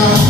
down.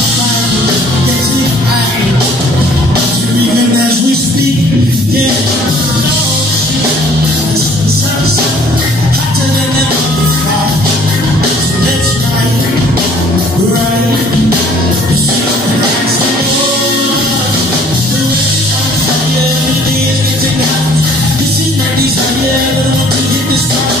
This is my desire, I want to get this fire.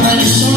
Uma lição